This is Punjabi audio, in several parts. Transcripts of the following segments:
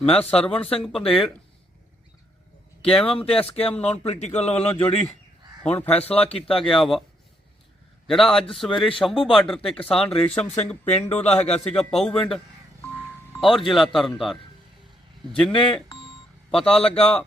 ਮੈਂ ਸਰਵਣ ਸਿੰਘ ਪੰਧੇਰ ਕੇਐਮਐਮ ਤੇ ਐਸਕੇਐਮ ਨਾਨ ਪੋਲੀਟੀਕਲ ਵੱਲੋਂ ਜੁੜੀ ਹੁਣ ਫੈਸਲਾ ਕੀਤਾ ਗਿਆ ਵਾ, ਜਿਹੜਾ ਅੱਜ ਸਵੇਰੇ ਸ਼ੰਭੂ ਬਾਰਡਰ ਤੇ ਕਿਸਾਨ ਰੇਸ਼ਮ ਸਿੰਘ ਪਿੰਡ ਉਹਦਾ ਹੈਗਾ ਸੀਗਾ ਪਊਵਿੰਡ ਔਰ ਜ਼ਿਲ੍ਹਾ ਤਰਨਤਾਰਨ। ਜਿੰਨੇ ਪਤਾ ਲੱਗਾ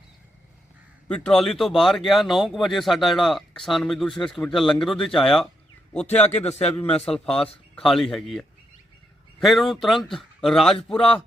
ਵੀ ਟਰਾਲੀ ਤੋਂ ਬਾਹਰ ਗਿਆ 9:00 ਵਜੇ ਸਾਡਾ ਜਿਹੜਾ ਕਿਸਾਨ ਮਜ਼ਦੂਰ ਸੰਘਰਸ਼ ਕਮੇਟੀ ਦਾ ਲੰਗਰ ਉਹਦੇ ਚ ਆਇਆ, ਉੱਥੇ ਆ ਕੇ ਦੱਸਿਆ ਵੀ ਮੈਂ ਸਲਫਾਸ ਖਾਲੀ ਹੈਗੀ ਆ। ਫਿਰ ਉਹਨੂੰ ਤੁਰੰਤ ਰਾਜਪੁਰਾ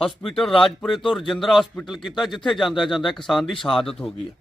ਹਸਪੀਟਲ ਰਾਜਪੁਰੇ ਤੋਂ ਰਜਿੰਦਰਾ ਹਸਪੀਟਲ ਕੀਤਾ, ਜਿੱਥੇ ਜਾਂਦਾ ਜਾਂਦਾ ਕਿਸਾਨ ਦੀ ਸ਼ਹਾਦਤ ਹੋ ਗਈ ਹੈ।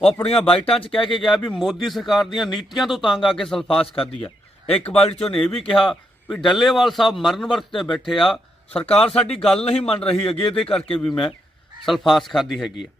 ਉਹ ਆਪਣੀਆਂ ਬਾਈਟਾਂ 'ਚ ਕਹਿ ਕੇ ਗਿਆ ਵੀ ਮੋਦੀ ਸਰਕਾਰ ਦੀਆਂ ਨੀਤੀਆਂ ਤੋਂ ਤੰਗ ਆ ਕੇ ਸਲਫਾਸ ਖਾਧੀ ਆ ਇੱਕ ਬਾਈਟ 'ਚ ਉਹਨੇ ਇਹ ਵੀ ਕਿਹਾ ਵੀ ਡੱਲੇਵਾਲ ਸਾਹਿਬ ਮਰਨ ਵਰਤ ਤੇ ਬੈਠੇ ਆ, ਸਰਕਾਰ ਸਾਡੀ ਗੱਲ ਨਹੀਂ ਮੰਨ ਰਹੀ ਹੈਗੀ, ਇਹਦੇ ਕਰਕੇ ਵੀ ਮੈਂ ਸਲਫਾਸ ਖਾਧੀ ਹੈਗੀ ਆ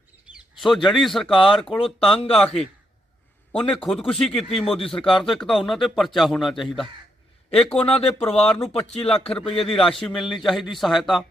ਸੋ ਜਿਹੜੀ ਸਰਕਾਰ ਕੋਲੋਂ ਤੰਗ ਆ ਕੇ ਉਹਨੇ ਖੁਦਕੁਸ਼ੀ ਕੀਤੀ ਮੋਦੀ ਸਰਕਾਰ ਤੋਂ, ਇੱਕ ਤਾਂ ਉਹਨਾਂ ਤੇ ਪਰਚਾ ਹੋਣਾ ਚਾਹੀਦਾ। ਇੱਕ ਉਹਨਾਂ ਦੇ ਪਰਿਵਾਰ ਨੂੰ 25 ਲੱਖ ਰੁਪਏ ਦੀ ਰਾਸ਼ੀ ਮਿਲਣੀ ਚਾਹੀਦੀ, ਸਹਾਇਤਾ।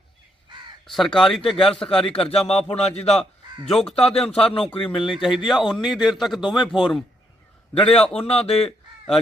ਸਰਕਾਰੀ ਤੇ ਗੈਰ ਸਰਕਾਰੀ ਕਰਜ਼ਾ ਮਾਫ ਹੋਣਾ ਚਾਹੀਦਾ। ਯੋਗਤਾ ਦੇ ਅਨੁਸਾਰ ਨੌਕਰੀ ਮਿਲਣੀ ਚਾਹੀਦੀ ਆ। ਉਨੀ ਦੇਰ ਤੱਕ ਦੋਵੇਂ ਫੋਰਮ ਜਿਹੜੇ ਆ, ਉਹਨਾਂ ਦੇ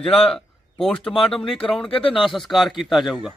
ਜਿਹੜਾ ਪੋਸਟਮਾਰਟਮ ਨਹੀਂ ਕਰਾਉਣਗੇ ਤੇ ਨਾ ਸੰਸਕਾਰ ਕੀਤਾ ਜਾਊਗਾ।